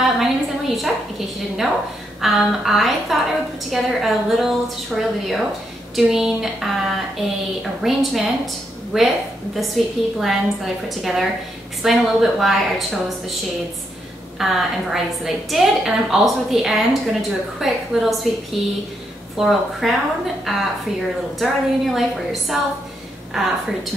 uh, my name is Emily Yewchuk, in case you didn't know. Um, I thought I would put together a little tutorial video doing uh, a arrangement with the Sweet Pea blends that I put together, explain a little bit why I chose the shades uh, and varieties that I did, and I'm also at the end going to do a quick little Sweet Pea floral crown uh, for your little darling in your life or yourself, uh, for to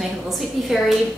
make a little Sweet Pea fairy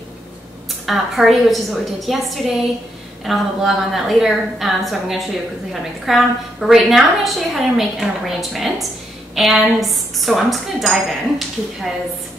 uh, party, which is what we did yesterday and I'll have a blog on that later. Um, so I'm going to show you quickly how to make the crown. But right now I'm going to show you how to make an arrangement. And so I'm just going to dive in because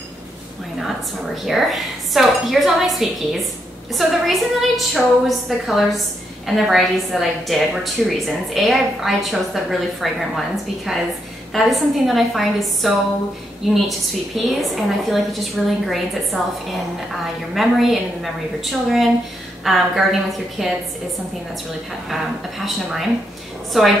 why not? Why we're here. So here's all my sweet peas. So the reason that I chose the colors and the varieties that I did were two reasons. A, I, I chose the really fragrant ones because that is something that I find is so unique to sweet peas and I feel like it just really ingrains itself in uh, your memory and in the memory of your children. Um, gardening with your kids is something that's really um, a passion of mine. So I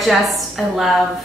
just, I love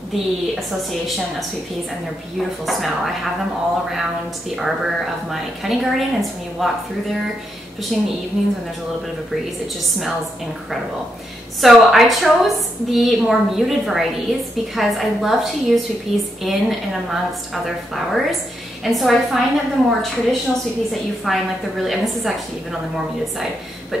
the association of sweet peas and their beautiful smell. I have them all around the arbor of my cutting garden and so when you walk through there, especially in the evenings when there's a little bit of a breeze, it just smells incredible. So I chose the more muted varieties because I love to use sweet peas in and amongst other flowers and so I find that the more traditional sweet peas that you find, like the really, and this is actually even on the more muted side, but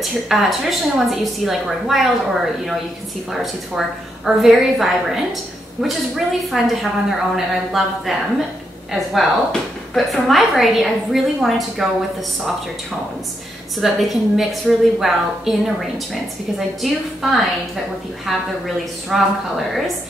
uh, traditionally the ones that you see like growing wild or, you know, you can see flower seeds for, are very vibrant, which is really fun to have on their own and I love them as well. But for my variety, I really wanted to go with the softer tones so that they can mix really well in arrangements because I do find that if you have the really strong colors,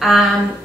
um,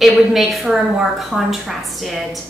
it would make for a more contrasted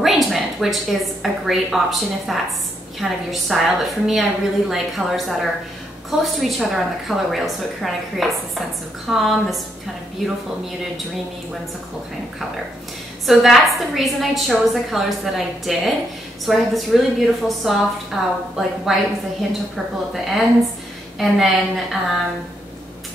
arrangement, which is a great option if that's kind of your style. But for me, I really like colors that are close to each other on the color wheel, so it kind of creates this sense of calm, this kind of beautiful, muted, dreamy, whimsical kind of color. So that's the reason I chose the colors that I did. So I have this really beautiful, soft, uh, like white with a hint of purple at the ends, and then um,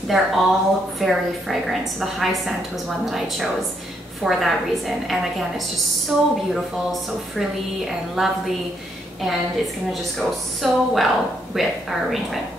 they're all very fragrant. So the high scent was one that I chose for that reason. And again, it's just so beautiful, so frilly and lovely, and it's gonna just go so well with our arrangement.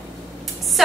So,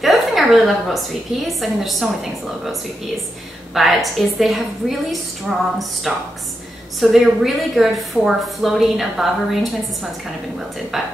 the other thing I really love about sweet peas, I mean there's so many things I love about sweet peas, but is they have really strong stalks. So they're really good for floating above arrangements. This one's kind of been wilted, but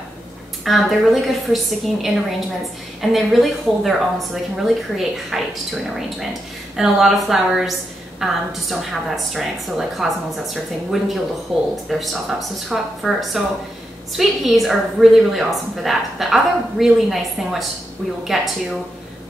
um, they're really good for sticking in arrangements and they really hold their own so they can really create height to an arrangement. And a lot of flowers um, just don't have that strength. So like cosmos, that sort of thing, wouldn't be able to hold their stuff up. So for so sweet peas are really, really awesome for that. The other really nice thing, which we will get to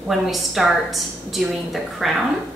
when we start doing the crown,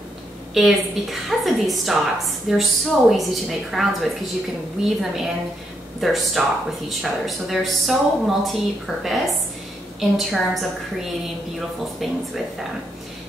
is because of these stalks, they're so easy to make crowns with because you can weave them in their stalk with each other. So they're so multi-purpose in terms of creating beautiful things with them.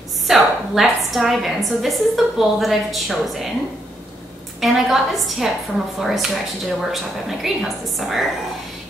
So let's dive in. So this is the bowl that I've chosen. And I got this tip from a florist who actually did a workshop at my greenhouse this summer.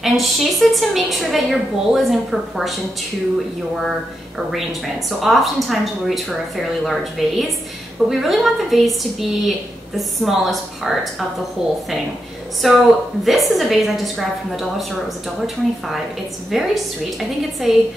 And she said to make sure that your bowl is in proportion to your arrangement. So oftentimes we'll reach for a fairly large vase, but we really want the vase to be the smallest part of the whole thing. So this is a vase I just grabbed from the dollar store. It was $1.25. It's very sweet. I think it's a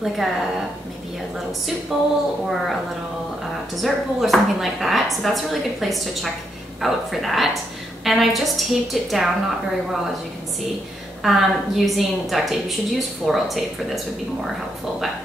like a maybe a little soup bowl or a little uh, dessert bowl or something like that. So that's a really good place to check out for that. And I've just taped it down, not very well as you can see, um, using duct tape. You should use floral tape for this would be more helpful, but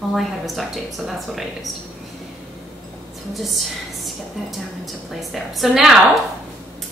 all I had was duct tape, so that's what I used. So we'll just get that down into place there. So now,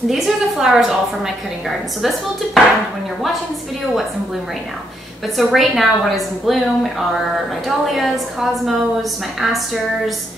these are the flowers all from my cutting garden. So this will depend when you're watching this video what's in bloom right now. But so right now what is in bloom are my dahlias, cosmos, my asters,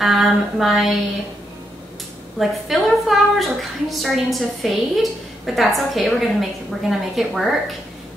um, my like filler flowers are kind of starting to fade, but that's okay. We're gonna make it, we're gonna make it work.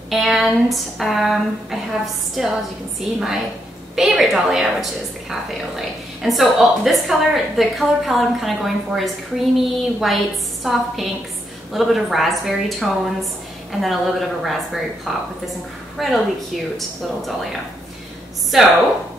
And um, I have still, as you can see, my favorite dahlia, which is the Cafe au lait. And so all, this color, the color palette I'm kind of going for is creamy whites, soft pinks, a little bit of raspberry tones, and then a little bit of a raspberry pop with this incredibly cute little dahlia. So,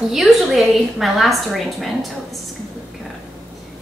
usually my last arrangement, oh, this is completely cut.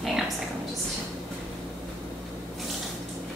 Hang on a second, let me just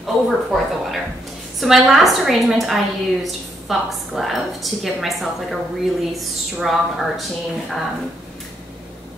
over pour the water. So my last arrangement I used foxglove to give myself like a really strong arching um,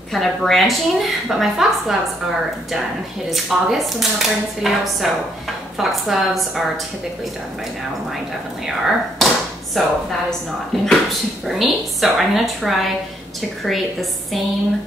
kind of branching, but my foxgloves are done. It is August when I'm recording this video, so foxgloves are typically done by now. Mine definitely are. So that is not an option for me. So I'm gonna try to create the same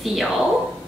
feel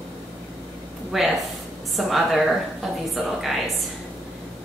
with some other of these little guys.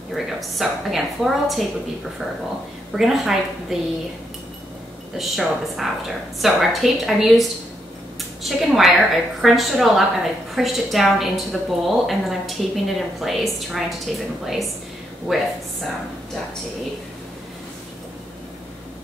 Here we go. So again, floral tape would be preferable. We're gonna hide the, the show of this after. So I've taped, I've used chicken wire, I crunched it all up and I pushed it down into the bowl and then I'm taping it in place, trying to tape it in place with some duct tape.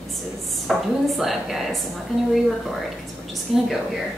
This is, I'm doing this live guys, I'm not gonna re-record because we're just gonna go here.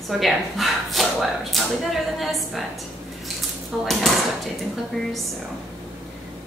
So again, floral wire is probably better than this, but all I have is duct tape and clippers, so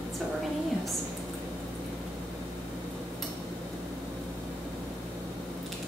that's what we're gonna use.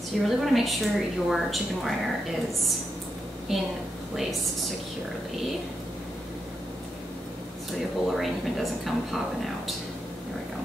So you really want to make sure your chicken wire is in place securely so the whole arrangement doesn't come popping out. There we go.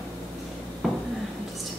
Uh, just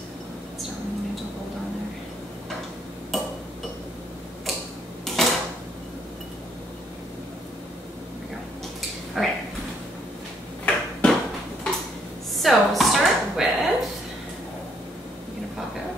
start running into a hold on there. There we go. Okay. So we'll start with, you gonna pop out?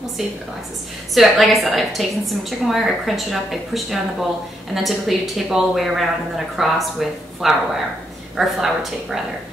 We'll see. If it relaxes. So like I said, I've taken some chicken wire, I crunched it up, I pushed it down the bowl, and then typically you tape all the way around and then across with flour wire, or flour tape rather.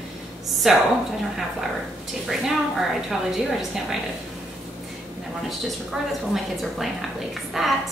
So, I don't have flour tape right now, or I probably do, I just can't find it. And I wanted to just record this while my kids were playing happily, because that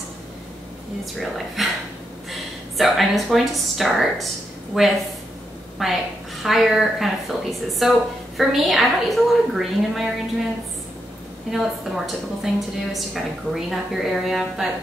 is real life. so I'm just going to start with my higher kind of fill pieces. So for me, I don't use a lot of green in my arrangements. I know it's the more typical thing to do is to kind of green up your area, but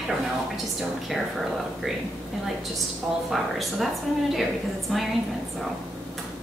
I don't know, I just don't care for a lot of green. I like just all flowers. So that's what I'm gonna do because it's my arrangement, so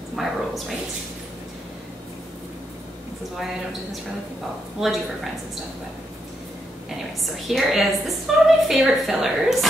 it's my rules, right? This is why I don't do this for other people. Well, I do for friends and stuff, but anyway, so here is, this is one of my favorite fillers.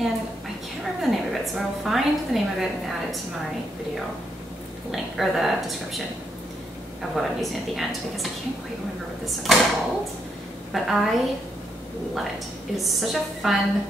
And I can't remember the name of it, so I will find the name of it and add it to my video link, or the description of what I'm using at the end because I can't quite remember what this is called, but I love it. It is such a fun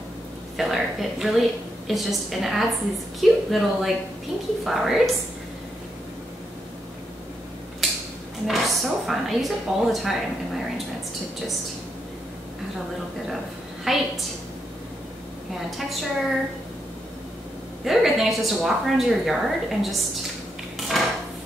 filler. It really is just, and it adds these cute little like pinky flowers. And they're so fun. I use it all the time in my arrangements to just add a little bit of height and texture. The other good thing is just to walk around your yard and just,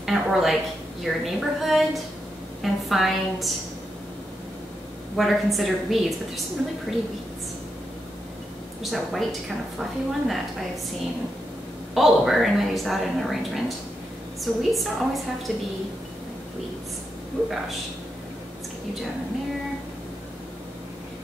and, or like your neighborhood and find what are considered weeds, but there's some really pretty weeds. There's that white kind of fluffy one that I've seen all over and I use that in an arrangement. So weeds don't always have to be like weeds. Oh gosh. Let's get you down in there.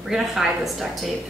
We're gonna hide this duct tape.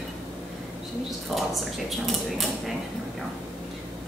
Should we just pull off this duct tape? It's not doing anything. There we go.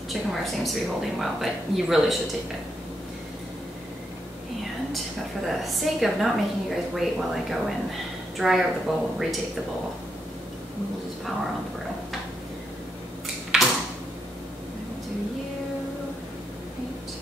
The chicken wire seems to be holding well, but you really should tape it. And, but for the sake of not making you guys wait while I go and dry out the bowl, retape the bowl, we'll just power on through. I will do you right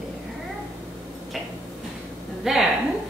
there. Okay. Then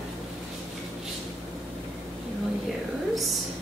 we will use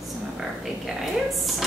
some of our big guys.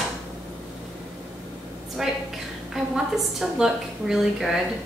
So I, I want this to look really good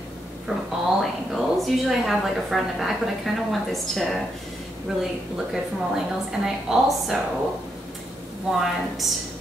from all angles. Usually I have like a front and a back, but I kind of want this to really look good from all angles. And I also want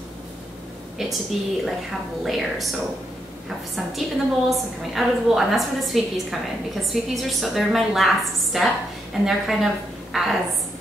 it to be like have layers. So have some deep in the bowl, some coming out of the bowl, and that's where the sweet peas come in because sweet peas are so, they're my last step and they're kind of as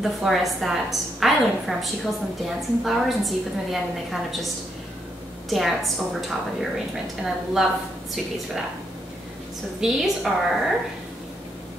the florist that I learned from, she calls them dancing flowers and so you put them in the end and they kind of just dance over top of your arrangement and I love sweet peas for that. So these are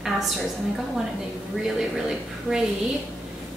asters, and I got one in a really, really pretty,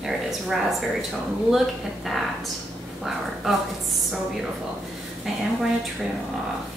there it is, raspberry tone. Look at that flower. Oh, it's so beautiful. I am going to trim off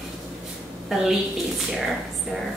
the leafies here, because they're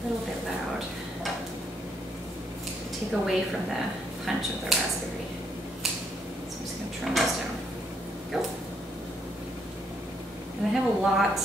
a little bit loud. Take away from the punch of the raspberry. So I'm just going to trim this down. Go. And I have a lot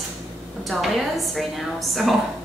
of dahlias right now, so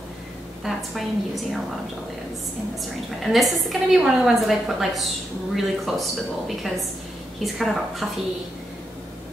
that's why I'm using a lot of dahlias in this arrangement. And this is gonna be one of the ones that I put like really close to the bowl because he's kind of a puffy,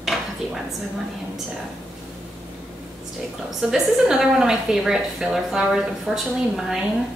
puffy one, so I want him to stay close. So this is another one of my favorite filler flowers. Unfortunately, mine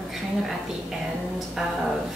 are kind of at the end of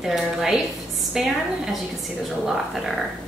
their lifespan. As you can see, there's a lot that are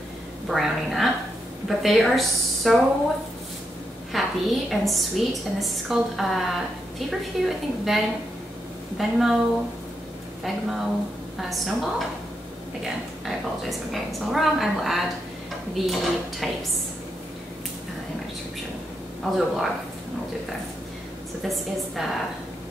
browning up, but they are so happy and sweet. And this is called uh, Feverfew, I think Ven Venmo, Vegmo uh, Snowball. Again, I apologize if I'm getting this all wrong. I will add the types uh, in my description. I'll do a blog and I'll do it there. So this is the,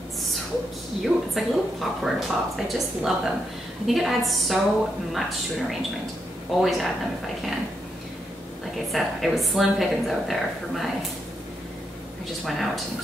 so cute. It's like little popcorn pops. I just love them. I think it adds so much to an arrangement. Always add them if I can. Like I said, it was slim pickings out there for my, I just went out and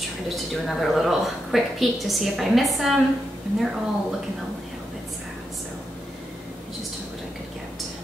tried to do another little quick peek to see if I miss them. And they're all looking a little bit sad, so I just took what I could get.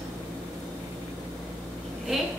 Okay.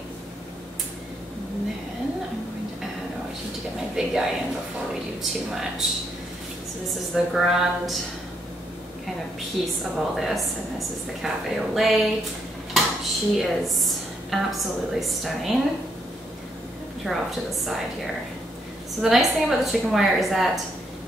And then I'm going to add, oh, I need to get my big guy in before we do too much. So this is the Grand kind of piece of all this, and this is the Cafe Lait. She is absolutely stunning. Her off to the side here. So the nice thing about the chicken wire is that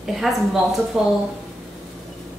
it has multiple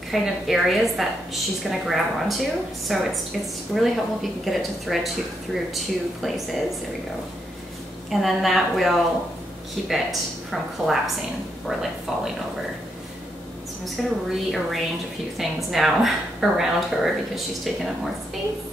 kind of areas that she's going to grab onto. So it's it's really helpful if you can get it to thread to, through two places. There we go. And then that will keep it from collapsing or like falling over. So I'm just going to rearrange a few things now around her because she's taken up more space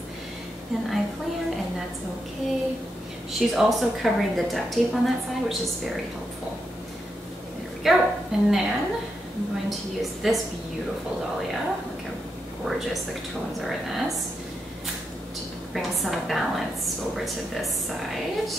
than I planned and that's okay. She's also covering the duct tape on that side, which is very helpful. There we go. And then I'm going to use this beautiful dahlia. Look how gorgeous the tones are in this. To bring some balance over to this side.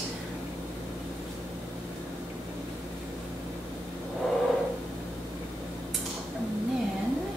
And then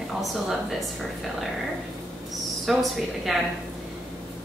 I also love this for filler. So sweet. Again,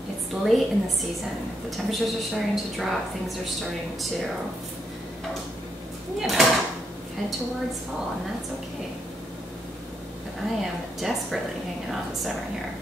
it's late in the season. The temperatures are starting to drop. Things are starting to, you know, head towards fall, and that's okay. But I am desperately hanging on to summer here.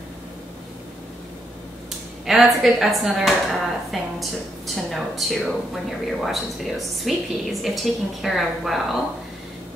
And that's a good, that's another uh, thing to, to note too whenever you're watching these videos. Sweet peas, if taken care of well,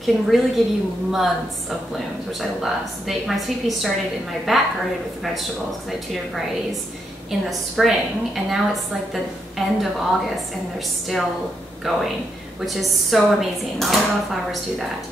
can really give you months of blooms, which I love. So they, my sweet peas started in my back garden with the vegetables because I had two different varieties in the spring, and now it's like the end of August and they're still going, which is so amazing. Not a lot of flowers do that.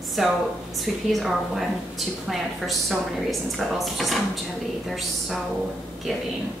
So sweet peas are one to plant for so many reasons, but also just longevity. They're so giving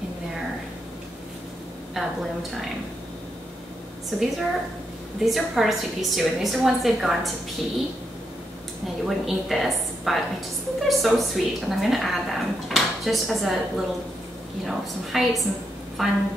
in their uh, bloom time. So these are these are part of sweet peas too, and these are ones they've gone to pea. Now you wouldn't eat this, but I just think they're so sweet, and I'm gonna add them just as a little, you know, some height, some fun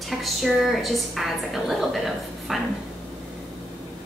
texture. It just adds like a little bit of fun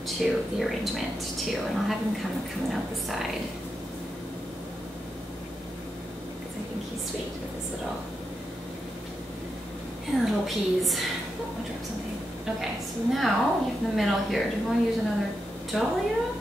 to the arrangement too, and I'll have him come coming out the side because I think he's sweet with his little little peas. Oh, I dropped something. Okay, so now in the middle here, do you want to use another dahlia?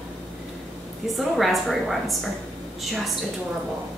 These little raspberry ones are just adorable.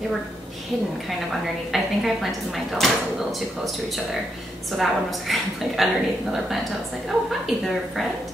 They were hidden kind of underneath. I think I planted my dahlias a little too close to each other. So that one was kind of like underneath another plant. I was like, oh, hi there, friend.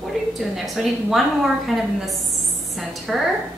What are you doing there? So I need one more kind of in the center.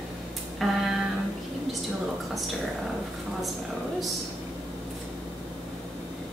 Um, can you just do a little cluster of cosmos?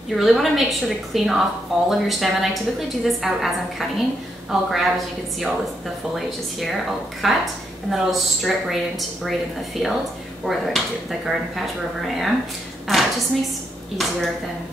You really want to make sure to clean off all of your stem, and I typically do this out as I'm cutting. I'll grab, as you can see, all the, the foliage is here. I'll cut, and then I'll strip right into right in the field or the, the garden patch wherever I am. Uh, it just makes easier than,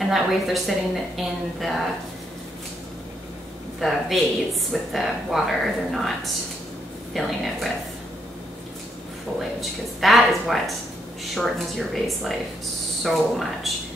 and that way if they're sitting in the the vase with the water, they're not filling it with foliage because that is what shortens your vase life so much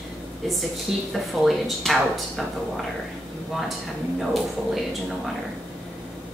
is to keep the foliage out of the water. You want to have no foliage in the water.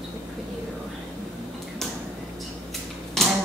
So we put you, come out of it. Then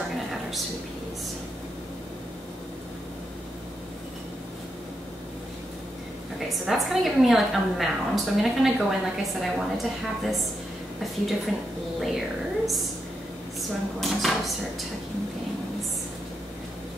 Okay, so that's kind of giving me like a mound. So I'm gonna kind of go in, like I said, I wanted to have this a few different layers. So I'm going to start tucking things,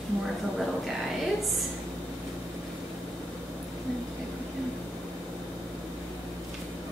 more of the little guys.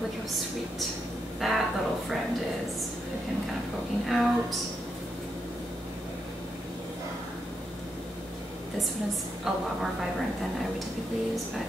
Look how sweet that little friend is. With him kind of poking out. This one is a lot more vibrant than I would typically use, but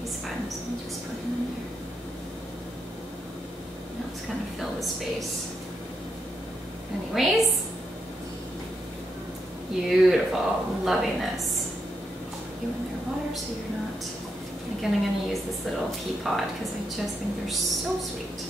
he's fine, So I'll just put him in there. Now let's kind of fill the space. Anyways, beautiful. Loving this. You in their water so you're not. Again, I'm going to use this little pea pod because I just think they're so sweet.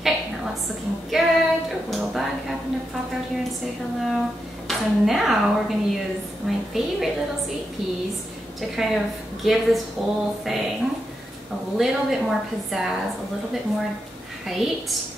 Okay, now that's looking good. Oh, a little bug happened to pop out here and say hello. So now we're going to use my favorite little sweet peas to kind of give this whole thing a little bit more pizzazz, a little bit more height,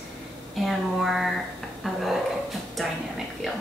and more of a, a dynamic feel.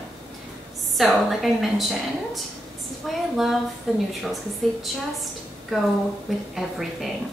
So like I mentioned, this is why I love the neutrals because they just go with everything.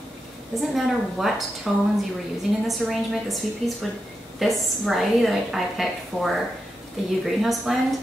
Doesn't matter what tones you were using in this arrangement, the sweet peas would, this variety that I, I picked for the Yew Greenhouse blend,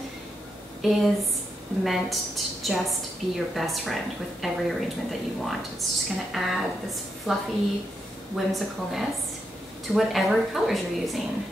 is meant to just be your best friend with every arrangement that you want. It's just gonna add this fluffy whimsicalness to whatever colors you're using.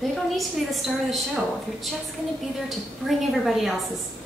They don't need to be the star of the show. They're just gonna be there to bring everybody else's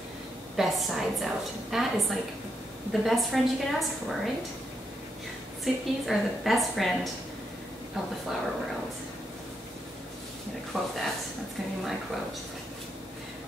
best sides out. That is like the best friend you could ask for, right? Sweet peas are the best friend of the flower world. I'm gonna quote that. That's gonna be my quote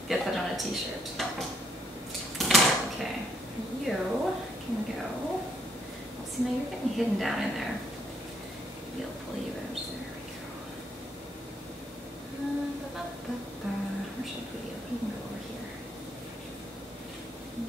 get that on a t-shirt. Okay, you can go. See, now you're getting hidden down in there. Maybe I'll pull you out. There we go. Uh, ba -ba -ba Where should I put you? You can go over here.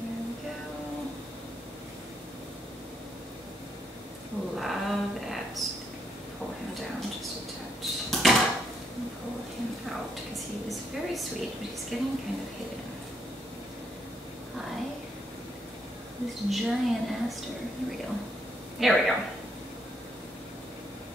There we go. Love it. Pull him down just a touch pull him out because he was very sweet, but he's getting kind of hidden. Hi. This giant aster. Here we go. There we go.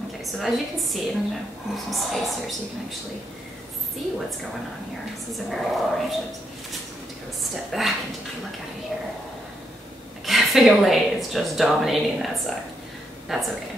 Okay, so as you can see, I'm to move some space here so you can actually see what's going on here. This is a very full range. So to go step back and take a look at it here. The cafe au lait is just dominating that side. That's okay.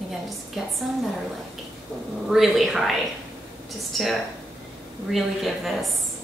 Again, just get some that are like really high just to really give this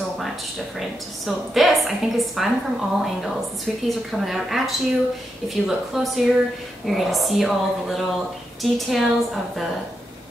so much different. So this I think is fun from all angles. The sweet peas are coming out at you. If you look closer, you're gonna see all the little details of the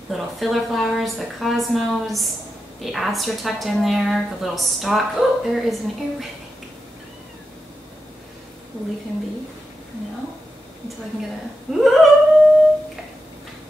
little filler flowers, the cosmos, the aster tucked in there, the little stalk. Oh, there is an earwig. We'll leave him be for now until I can get a... Okay.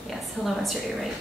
Yes, hello, Mr. Earwig.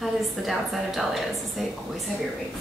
That is the downside of dahlias, is they always have earwigs.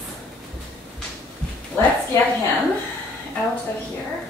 Let's get him out of here.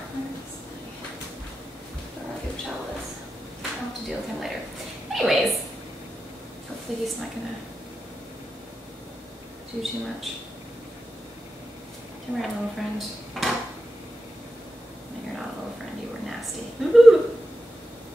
Know if towel is. I'll have to deal with him later. Anyways, hopefully he's not gonna do too much. Come here, little friend. No, you're not a little friend. You were nasty.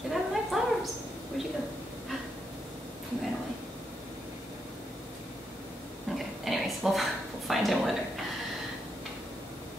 Get out of my flowers. Where'd you go? He ran away. Okay, anyways, we'll, we'll find him later.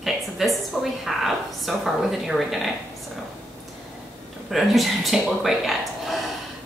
Okay, so this is what we have so far with an earwig in it. So don't put it on your dinner table quite yet.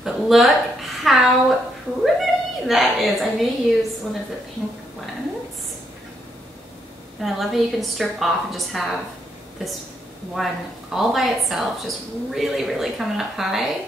But look how pretty that is. I may use one of the pink ones. And I love that you can strip off and just have this one all by itself, just really, really coming up high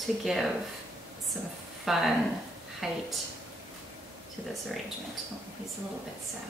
to give some fun height to this arrangement. Oh, he's a little bit sad.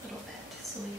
A little bit, There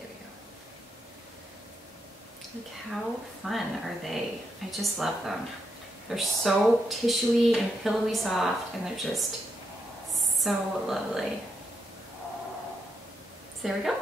we go. Look how fun are they? I just love them. They're so tissuey and pillowy soft and they're just so lovely. So there we go.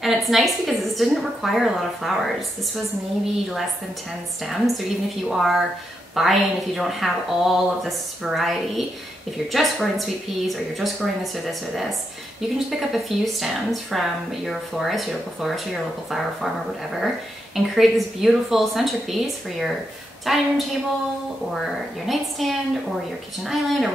And it's nice because this didn't require a lot of flowers. This was maybe less than 10 stems. So even if you are buy-in if you don't have all of this variety. If you're just growing sweet peas or you're just growing this or this or this, you can just pick up a few stems from your florist, your local florist or your local flower farm or whatever, and create this beautiful centerpiece for your dining room table or your nightstand or your kitchen island or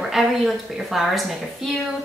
wherever you like to put your flowers. Make a few,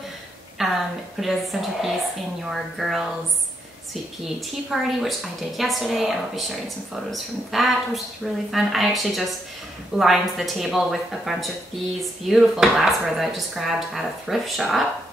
um, put it as a centerpiece in your girls' sweet pea tea party, which I did yesterday, and I'll be sharing some photos from that, which is really fun. I actually just lined the table with a bunch of these beautiful glassware that I just grabbed at a thrift shop.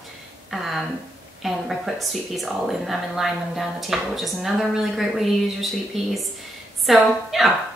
Um, and I put sweet peas all in them and lined them down the table, which is another really great way to use your sweet peas. So yeah,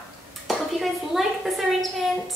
hope you guys like this arrangement.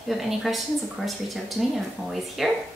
If you have any questions, of course, reach out to me. I'm always here.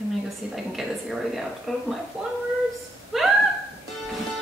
I'm gonna go see if I can get this earwig out of my flower. Thank you.